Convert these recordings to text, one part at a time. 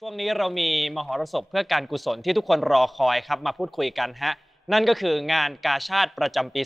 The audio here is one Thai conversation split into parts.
ช่วงนี้เรามีมหรสพเพื่อการกุศลที่ทุกคนรอคอยครับมาพูดคุยกันฮะ นั่นก็คืองานกาชาติประจำปี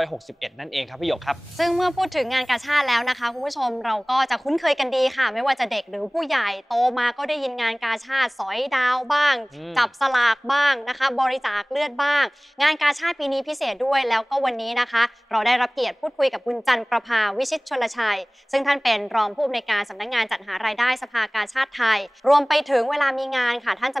2561 นั่นเองครับพี่หยกครับ ซึ่งเมื่อพูดถึงงานกาชาติแล้วนะคะคุณผู้ชมเราก็จะคุ้นเคยกันดีค่ะ ไม่ว่าจะเด็กหรือผู้ใหญ่โตมาก็ได้ยินงานกาชาติสอยดาวบ้าง อืม จับสลากบ้างนะคะ บริจาคเลือดบ้าง งานกาชาติปีนี้พิเศษด้วยแล้วก็วันนี้นะคะ เราได้รับเกียรติพูดคุยกับคุณจันทร์ประภาวิชิตชลชัย ซึ่งท่านเป็นรองผู้อำนวยการสำนักงานจัดหารายได้สภากาชาติไทย รวมไปถึงเวลามีงานค่ะ ท่านจะ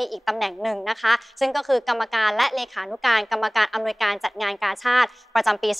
มีอีกตำแหน่งหนึ่งนะคะ ซึ่งก็คือกรรมการและเลขานุการกรรมการอำนวยการจัดงานกาชาติประจำปี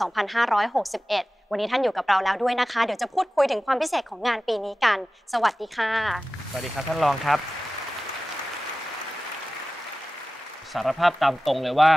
2561 วันนี้ท่านอยู่กับเราแล้วด้วยนะคะ เดี๋ยวจะพูดคุยถึงความพิเศษของงานปีนี้กัน สวัสดีค่ะ สวัสดีครับท่านรองครับ สารภาพตามตรงเลยว่า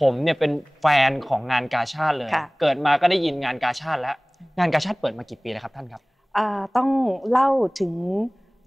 ผมเนี่ยเป็นแฟนของงานกาชาติเลย ค่ะ เกิดมาก็ได้ยินงานกาชาติแล้ว งานกาชาติเปิดมากี่ปีแล้วครับท่านครับ อ่าต้องเล่าถึง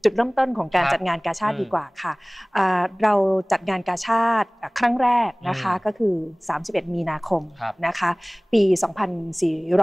จุดเริ่มต้นของการครับจัดงานกาชาติอืมดีกว่าค่ะอ่าเราจัดงานกาชาติครั้งแรกนะคะอืมก็คือ 31 มีนาคมครับนะคะปี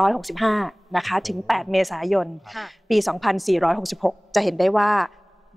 2465นะคะถึง 8 เมษายนค่ะปี 2466 จะเห็นได้ว่า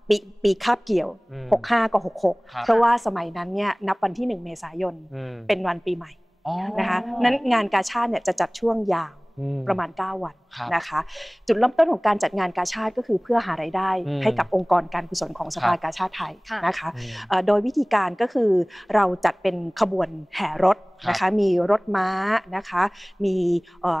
ปีปีคาบเกี่ยวอืม65กับครับ 66 เพราะว่าสมัยนั้นเนี่ยนับวันที่ 1 เมษายนอืมเป็นวันปีใหม่อ๋อนะคะนั้นงานกาชาติเนี่ยจะจัดช่วงยาวอื ประมาณ 9 วันครับนะคะ จุดเริ่มต้นของการจัดงานกาชาติก็คือเพื่อหารายได้อืมให้กับองค์กรการกุศลของสภาครับกาชาติไทยค่ะนะคะอืมเอ่อโดยวิธีการก็คือเราจัดเป็นขบวนแห่รถนะครัคะบมีรถม้านะคะมีเอ่อ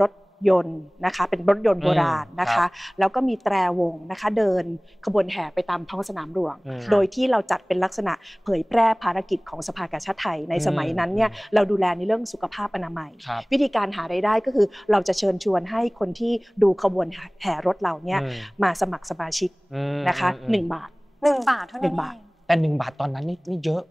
รถ ยนต์นะคะเป็นรถยนต์โบราณอืมนะครัคะบแล้วก็มีแตรวงนะคะ เดินขบวนแห่ไปตามท้องสนามหลวงอืมโดยที่เราจัดเป็นลักษณะเผยแพร่ภารกิจของสภากาชาติไทยในสมัยนั้นเนี่ยอืมเราดูแลในเรื่องสุขภาพอนามัยครับวิธีการหารายได้ก็คือเราจะเชิญชวนให้คนที่ดูขบวนแห่รถเราเนี่ยอืมมาสมัครสมาชิกอืมนะคะอืม1บาทหนึ่งบาทเท่าหนึ่นั้นงบาทเอง แต่หนึ่งบาทตอนนั้นนี่นี่เยอะ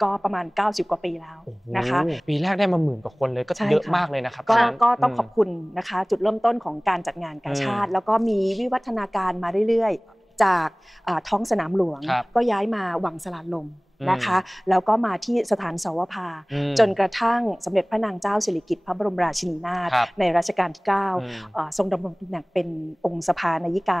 ก็ประมาณ 90 กว่าปีแล้วโอ้โหนะคะปีแรกได้มาหมื่นกว่าคนเลยก็ใช่เยอะค่ะมากเลยนะครับก็ตนนั้นก็ต้องมขอบคุณนะคะ จุดเริ่มต้นของการจัดงานกาชาติอืมแล้วก็มีวิวัฒนาการมาเรื่อยๆ จากอ่าท้องสนามหลวงครับก็ย้ายมาวังสลานลมอืม นะคะแล้วก็มาที่สถานสวภาอืมจนกระทั่งสมเด็จพระนางเจ้าสิริกิติ์พระบรมราชินีนาถครับในรัชกาลที่9อืมเอ่อทรงดำรงตำแหน่งเป็นองค์สภานายิกา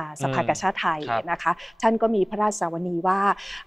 สภากาชาติไทยครับนะคะท่านก็มีพระราชสาวนีว่า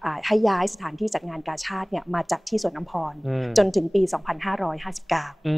อ่าให้ย้ายสถานที่จัดงานกาชาติเนี่ยมาจัดที่สวนน้ำพรอืมจนถึงปี 2559อื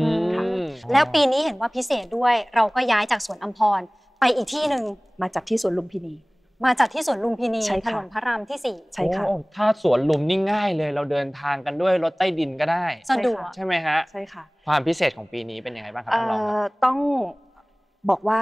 มแล้วปีนี้เห็นว่าพิเศษด้วยเราก็ย้ายจากสวนอัมพรไปอีกที่หนึ่งมาจัดที่สวนลุมพินี มาจัดที่สวนลุมพินี ใช่ถค่ะ นนพระรามที่สี่ใช่ค่ะ โอ้ถ้าสวนลุมนี่ง่ายเลย เราเดินทางกันด้วยรถใต้ดินก็ได้ สะดวก ใช่ไหมฮะ ใช่ค่ะ ความพิเศษของปีนี้เป็นยังไงบ้างครับเอ่ท่านรองครับอต้องบอกว่า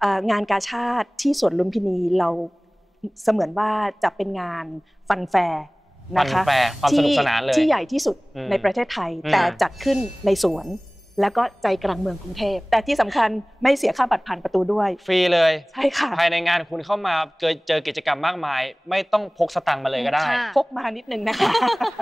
เอ่องานกาชาติที่สวนลุมพินีเราเสมือนว่าจะเป็นงานฟันแฟร์นะคะฟันแฟร์ความสนุกสนานเลยที่ใหญ่ที่สุดอืมในประเทศไทย อืม แต่จัดขึ้นในสวน แล้วก็ใจกลางเมืองกรุงเทพ แต่ที่สำคัญไม่เสียค่าบัตรผ่านประตูด้วย ฟรีเลย ใช่ค่ะ ภายในงานคุณเข้ามาเจอเจอกิจกรรมมากมาย ไม่ต้องพกสตังค์มาเลยก็ได้ค่ะพกมานิดนึงนะคะ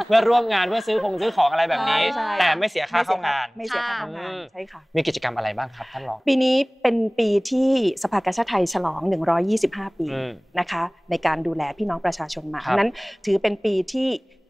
เพื่อร่วมงานเพื่อซื้อคงซื้อของอะไรแบบนี้ใช่แต่ไม่เสียค่าเข้างาน ไม่เสียค่าเข้างานอืมใช่ค่ะ มีกิจกรรมอะไรบ้างครับท่านรอง ปีนี้เป็นปีที่สภากาชาติไทยฉลอง 125 ปีอืมนะคะ ในการดูแลพี่น้องประชาชนมาครับนั้นถือเป็นปีที่เอ่อ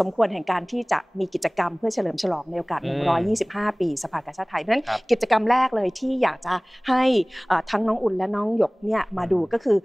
สมควรแห่งการที่จะมีกิจกรรมเพื่อเฉลิมฉลองในโอกาสอืม125 ปีสภากาชาติไทย เพราะฉะนั้นครับกิจกรรมแรกเลยที่อยากจะให้เอ่อทั้งน้องอุ่นและน้องหยกเนี่ยมาดูก็คือ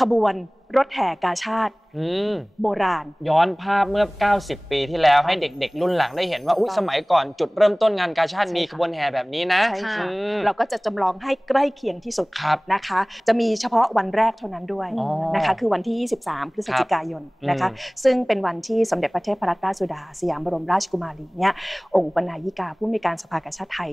ขบวนรถแห่กาชาติอืมโบราณ ย้อนภาพเมื่อ 90 ปีที่แล้วให้เด็กๆ รุ่นหลังได้เห็นว่าอุ๊ยถูกต้องสมัยก่อนจุดเริ่มต้นงานกาชาติใช่มีค่ะขบวนแห่แบบนี้นะใช่ค่ะอืมเราก็จะจำลองให้ใกล้เคียงที่สุดครับนะคะ จะมีเฉพาะวันแรกเท่านั้นด้วยอ๋อนะคะ คือวันที่ 23 พฤศจิกายนนะคะอืมซึ่งเป็นวันที่สมเด็จพระเทพรัตนราชสุดา สยามบรมราชกุมารีเนี่ยองค์ปนายิกาผู้มีการสภากาชาติไทย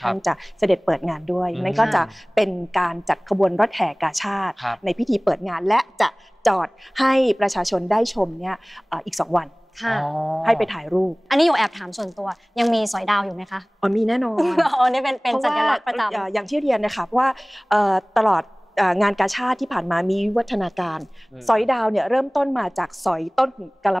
ครับท่านจะเสด็จเปิดงานด้วยอืมนั่นก็จะเป็นการจัดขบวนรถแห่กาชาติครับในพิธีเปิดงานและจะจอดให้ประชาชนได้ชมเนี่ยเอ่ออีก 2 วันค่ะอ๋อให้ไปถ่ายรูป อันนี้อยู่แอบถามส่วนตัว ยังมีสอยดาวอยู่ไหมคะอ๋อมีแน่นอนอ๋อนี่เป็นเป็นเพราะสัญว่าลักษณ์ประจำเอ่ออย่างที่เรียนนะคะว่าเอ่อตลอดเอ่องานกาชาติที่ผ่านมามีวิวัฒนาการอืมสอยดาวเนี่ยเริ่มต้นมาจากสอยต้นกะละ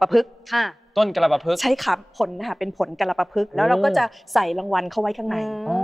ปะพึกษ์ค่ะ ต้นกระบะพึกษ์ ใช่ค่ะผลนะคะเป็นผลกะละปะพึกษ์แล้วเราก็จะใส่รางวัลเข้าไว้ข้างในอ๋อ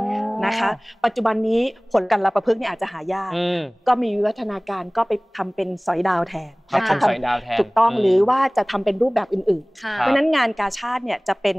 นะคะ ปัจจุบันนี้ผลกะละปะพึกษ์เนี่ยอาจจะหายาก อืม ก็มีวิวัฒนาการก็ไปทำเป็นสอยดาวแทนครับนะเป็คะนทำสอยดาวแทนถูกต้องมหรือว่าจะทำเป็นรูปแบบอื่นค่ะๆคเพบราะฉะนั้นงานกาชาติเนี่ยจะเป็น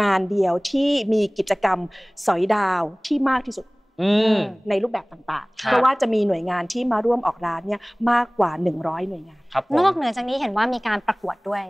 งานเดียวที่มีกิจกรรมสอยดาวที่มากที่สุดอืม ในรูปแบบต่างคๆรับเพราะว่าจะมีหน่วยงานที่มาร่วมออกร้านเนี่ยมากกว่า 100 หน่วยงาน ครับผม นอกเหนือจากนี้เห็นว่ามีการประกวดด้วย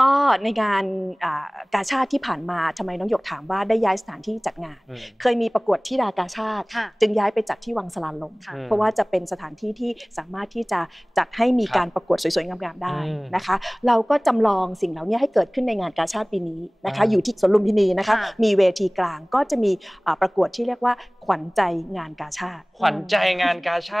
ก็ในงานอ่ากาชาติที่ผ่านมาทำไมน้องหยกถามว่าได้ย้ายสถานที่จัดงานอืมเคยมีประกวดที่ดากาชาติค่ะจึงย้ายไปจัดที่วังสลานลมค่ะเพราะว่าจะเป็นสถานที่ที่สามารถที่จะจัดให้มีครับการประกวดสวยๆงามๆได้อืมนะคะ เราก็จำลองสิ่งเหล่านี้ให้เกิดขึ้นในงานกาชาติปีนี้นะคะอ่าอยู่ที่สวนลุมพินีนะคะค่ะมีเวทีกลางก็จะมีอ่าประกวดที่เรียกว่าขวัญใจงานกาชาติ ขวัญใจงานกาชา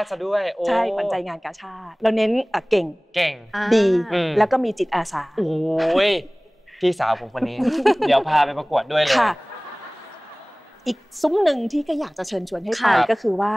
ติซะด้วยโอ้ใช่ขวัญใจงานกาชาติ เราเน้นอะเก่งเก่งอ่าดีอืมแล้วก็มีจิตอาสาโอ้ยพี่สาวผมคนนี้ เดี๋ยวพาไปประกวดด้วยเลย ค่ะ อีกซุ้มหนึ่งที่ก็อยากจะเชิญชวนให้ไปค่ะก็คือว่า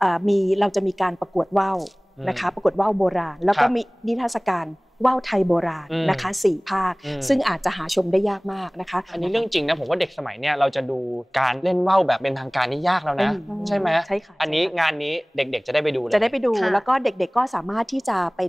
เอ่อมีเราจะมีการประกวดว่าวอืมนะคะ ประกวดว่าวโบราณ แล้วคก็รับมีนิทรรศการว่าวไทยโบราณอืมนะคะสี่ภาค อืม ซึ่งอาจจะหาชมได้ยากมากนะคะ อันนี้เรื่องจริงนะผมว่าเด็กสมัยเนี้ยเราจะดูการเล่นว่าวแบบเป็นทางการนี่ยากแล้วนะ อืมใช่ไหมใช่ค่ะ อันนี้ใช่ค่ะงานนี้เด็กๆจะได้ไปดูเลย จะได้ไปดูค่ะ แล้วก็เด็กๆก็สามารถที่จะไป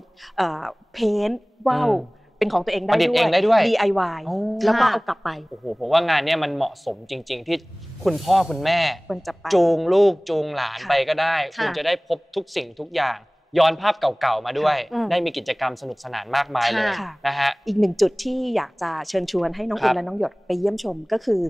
เพ้นว่าวอืม เป็นของตัวเองได้ประดิษฐ์ด้วเอยงได้ด้วย DIY โอ้ แล้วก็ค่ะเอากลับไปโอ้โหผมว่างานเนี้ยมันเหมาะสมจริง ๆ ที่คุณพ่อคุณแม่ ควรจะไป จูงลูกจูงหลานค่ะไปก็ได้ค่ะคุณจะได้พบทุกสิ่งทุกอย่าง ย้อนภาพเก่าๆมาด้วยอืมได้มีกิจกรรมสนุกสนานมากมายเลยค่ะนะฮะอีกหนึ่งจุดที่อยากจะเชิญชวนให้น้องครัอิบนและน้องหยดไปเยี่ยมชมก็คือ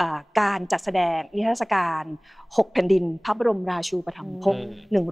อาการจัดแสดงนิทรรศการ 6 แผ่นดิน พระบรมราชูปถัมภกอืม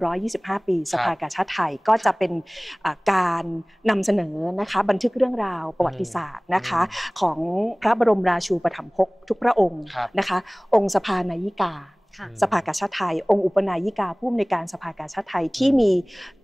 125 ปีสภากาชาติไทยก็จะเป็นอ่าการนำเสนอนะคะบันทึกเรื่องราวประวัติศาสตร์นะคะของพระบรมราชูปถัมภกทุกพระองค์ครับนะคะ องค์สภานายิกาค่ะอืม สภากาชาติไทย องค์อุปนายิกาผู้อำนวยการสภากาชาติไทยที่มี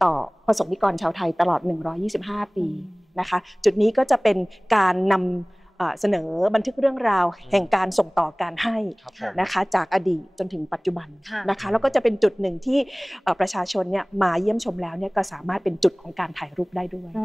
ต่อประสบนิกรชาวไทยตลอด 125 ปีอืมนะคะ จุดนี้ก็จะเป็นการนำ เอ่อเสนอบันทึกเรื่องราวแห่งการส่งต่อการให้ครับผมนะคะจากอดีตจนถึงปัจจุบันค่ะนะคะแล้วก็จะเป็นจุดหนึ่งที่เอ่อประชาชนเนี่ยมาเยี่ยมชมแล้วเนี่ยก็สามารถเป็นจุดของการถ่ายรูปได้ด้วยอื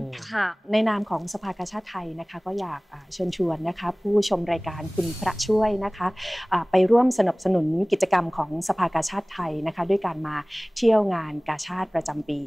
มค่ะในนามของสภากาชาติไทยนะคะก็อยากอ่าเชิญชวนนะคะผู้ชมรายการคุณพระช่วยนะคะอ่าไปร่วมสนับสนุนกิจกรรมของสภากาชาติไทยนะคะด้วยการมาเที่ยวงานกาชาติประจำปี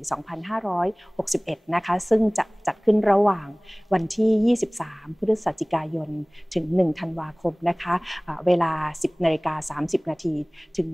2561 นะคะซึ่งจะจัดขึ้นระหว่างวันที่ 23พฤศจิกายน ถึง 1 ธันวาคมนะคะอ่าเวลา 10นาฬิกา30 นาทีถึง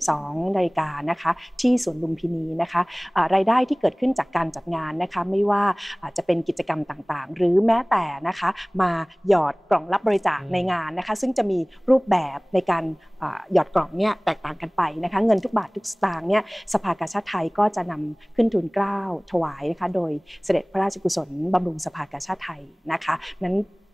22นาฬิกานะคะที่สวนลุมพินีนะคะอ่ารายได้ที่เกิดขึ้นจากการจัดงานนะคะไม่ว่าอาจจะเป็นกิจกรรมต่างๆ หรือแม้แต่นะคะมาหยอดกล่องรับบริจาคอืมในงานนะคะซึ่งจะมีรูปแบบในการอ่าหยอดกล่องเนี่ยแตกต่างกันไปนะคะเงินทุกบาททุกสตางค์เนี่ยสภากาชาติไทยก็จะนำขึ้นทุนเกล้าถวายนะคะโดยเสด็จพระราชกุศลบำรุงสภากาชาติไทยนะคะนั้นอ่า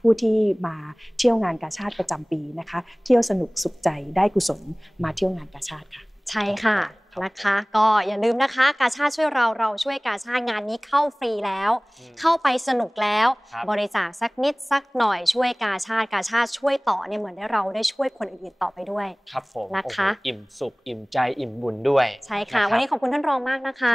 ผู้ที่มาเที่ยวงานกาชาติประจำปีนะคะ เที่ยวสนุกสุขใจได้กุศลมาเที่ยวงานกาชาติค่ะ ใช่ค่ะนะคะ ก็อย่าลืมนะคะ กาชาติช่วยเราเราช่วยกาชาติงานนี้เข้าฟรีแล้วอืมเข้าไปสนุกแล้วครับบริจาคสักนิดสักหน่อยช่วยกาชาติกาชาติช่วยต่อเนี่ยเหมือนได้เราได้ช่วยคนอื่นๆต่อไปด้วย ครับผมนะคะโอ้โหอิ่มสุขอิ่มใจอิ่มบุญด้วย ใช่ค่ะนรับวันนี้ขอบคุณท่านรองมากนะคะ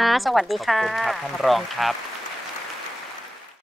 ค่ะสวัสดีค่ะขอบคุณครับท่านรองครับ